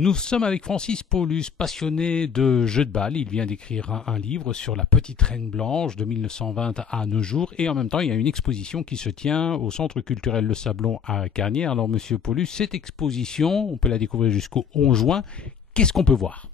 Nous sommes avec Francis Paulus, passionné de jeux de balle. Il vient d'écrire un, livre sur la petite reine blanche de 1920 à nos jours. Et en même temps, il y a une exposition qui se tient au Centre culturel Le Sablon à Carnier. Alors, monsieur Paulus, cette exposition, on peut la découvrir jusqu'au 11 juin. Qu'est-ce qu'on peut voir?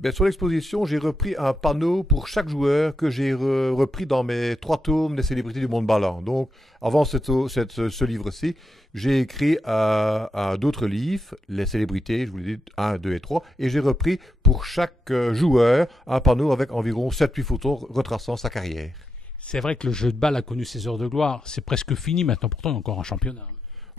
Ben, sur l'exposition, j'ai repris un panneau pour chaque joueur que j'ai repris dans mes trois tomes des célébrités du monde ballant. Donc, avant ce livre-ci, j'ai écrit à, d'autres livres, les célébrités, je vous l'ai dit, 1, 2 et 3, et j'ai repris pour chaque euh, joueur un panneau avec environ 7-8 photos retraçant sa carrière. C'est vrai que le jeu de balle a connu ses heures de gloire. C'est presque fini maintenant, pourtant il y a encore un championnat.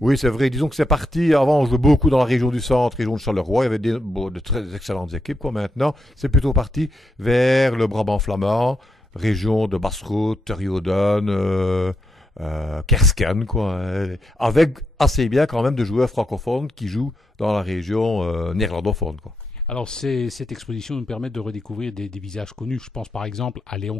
Oui, c'est vrai. Disons que c'est parti. Avant, on jouait beaucoup dans la région du centre, région de Charleroi. Il y avait des, de très excellentes équipes. Quoi. Maintenant, c'est plutôt parti vers le Brabant flamand, région de Basse-Route, euh, euh, Kersken, quoi. Euh, avec assez bien quand même de joueurs francophones qui jouent dans la région euh, néerlandophone, quoi. Alors, cette exposition nous permet de redécouvrir des, des, visages connus. Je pense par exemple à Léon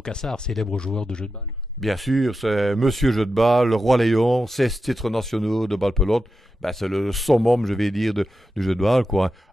Cassard, célèbre joueur de jeu de balle. Bien sûr, c'est Monsieur Jeu de balle, le Roi Léon, 16 titres nationaux de balle pelote. Ben, c'est le summum, je vais dire, du jeu de balle.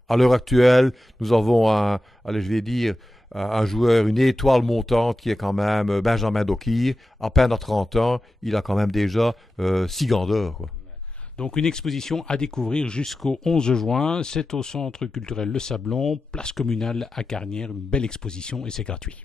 À l'heure actuelle, nous avons un, allez, je vais dire, un joueur, une étoile montante qui est quand même Benjamin Doki. À peine à 30 ans, il a quand même déjà euh, six grandeurs. Quoi. Donc une exposition à découvrir jusqu'au 11 juin. C'est au Centre culturel Le Sablon, place communale à Carnière. Une belle exposition et c'est gratuit.